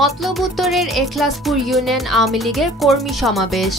মতলব উত্তরের এখলাসপুর ইউনিয়ন আওয়ামী লীগের কর্মী সমাবেশ।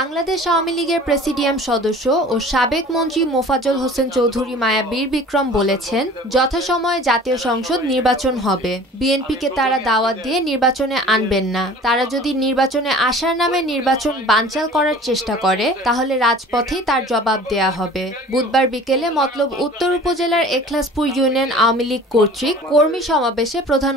বাংলাদেশ আওয়ামী লীগের প্রেসিডিয়াম সদস্য ও সাবেক মন্ত্রী মোফাজল হোসেন চৌধুরী মায়া বীর বিক্রম বলেছেন, যথাসময়ে জাতীয় সংসদ নির্বাচন হবে। বিএনপিকে তারা দাওয়াত দিয়ে নির্বাচনে আনবেন না। তারা যদি নির্বাচনে আসার নামে নির্বাচন বানচাল করার চেষ্টা করে, তাহলে রাজপথেই তার জবাব দেয়া হবে। বুধবার বিকেলে মতলব উত্তর উপজেলার এখলাসপুর ইউনিয়ন আওয়ামী লীগ কর্তৃক কর্মী সমাবেশে প্রধান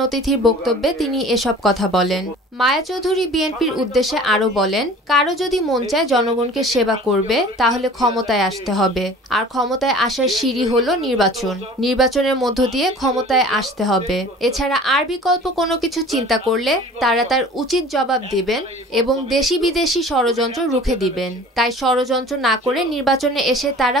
অতিথির বক্তব্যে তিনি এসব কথা বলেন। মায়া চৌধুরী বিএনপির উদ্দেশ্যে আরও বলেন, কারও যদি মন চায় জনগণকে সেবা করবে, তাহলে ক্ষমতায় আসতে হবে। আর ক্ষমতায় আসার সিঁড়ি হলো নির্বাচন। নির্বাচনের মধ্য দিয়ে ক্ষমতায় আসতে হবে। এছাড়া আর বিকল্প কোনো কিছু চিন্তা করলে তারা তার উচিত জবাব দিবেন এবং দেশি বিদেশি ষড়যন্ত্র রুখে দিবেন। তাই ষড়যন্ত্র না করে নির্বাচনে এসে তারা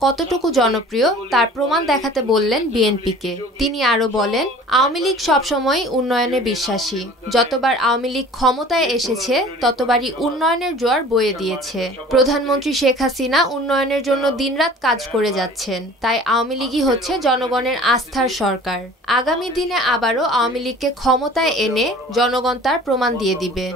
কতটুকু জনপ্রিয়, তার প্রমাণ দেখাতে বললেন বিএনপিকে। তিনি আরও বলেন, আওয়ামী লীগ সবসময় উন্নয়নে বিশ্বাসী। যতবার আওয়ামী লীগ ক্ষমতায় এসেছে, ততবারই উন্নয়নের জোয়ার বয়ে দিয়েছে। প্রধানমন্ত্রী শেখ হাসিনা উন্নয়নের জন্য দিনরাত কাজ করে যাচ্ছেন, তাই আওয়ামী লীগই হচ্ছে জনগণের আস্থার সরকার। আগামী দিনে আবারও আওয়ামী লীগকে ক্ষমতায় এনে জনগণ তার প্রমাণ দিয়ে দিবে।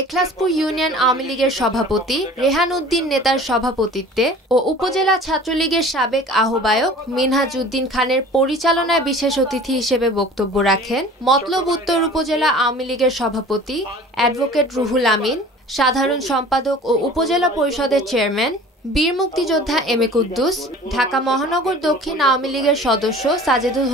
এখলাসপুর ইউনিয়ন আওয়ামী লীগের সভাপতি রেহান উদ্দিন নেতার সভাপতিত্বে ও উপজেলা ছাত্রলীগের সাবেক আহ্বায়ক মিনহাজ উদ্দিন খানের পরিচালনায় বিশেষ অতিথি হিসেবে বক্তব্য রাখেন মতলব উত্তর উপজেলা আওয়ামী লীগের সভাপতি অ্যাডভোকেট রুহুল আমিন, সাধারণ সম্পাদক ও উপজেলা পরিষদের চেয়ারম্যান বীর মুক্তিযোদ্ধা এম এ কুদ্দুস, ঢাকা মহানগর দক্ষিণ আওয়ামী লীগের সদস্য সাজেদুল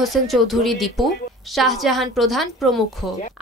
হোসেন চৌধুরী দীপু, শাহজাহান প্রধান প্রমুখ।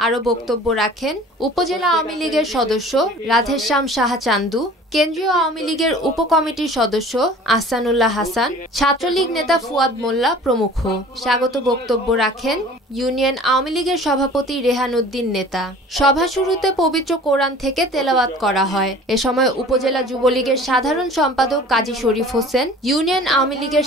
আরও বক্তব্য রাখেন, উপজেলা আওয়ামী লীগের সদস্য রাধেশ্যাম সাহা চান্দু, কেন্দ্রীয় আওয়ামী লীগের উপকমিটির সদস্য আহসানুল্লাহ হাসান, ছাত্রলীগ নেতা ফুয়াদ মোল্লা প্রমুখ। স্বাগত বক্তব্য রাখেন ইউনিয়ন আওয়ামী লীগের সভাপতি রেহান উদ্দিন নেতা। সভা শুরুতে পবিত্র কোরআন থেকে তেলাওয়াত করা হয়। এ সময় উপজেলা যুবলীগের সাধারণ সম্পাদক কাজী শরীফ হোসেন, ইউনিয়ন আওয়ামী লীগের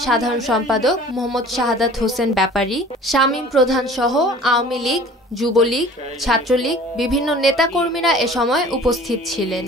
সাধারণ সম্পাদক মোহাম্মদ শাহাদাত হোসেন ব্যাপারী, শামীম প্রধান সহ আওয়ামী লীগ, যুবলীগ, ছাত্রলীগ, বিভিন্ন নেতাকর্মীরা এ সময় উপস্থিত ছিলেন।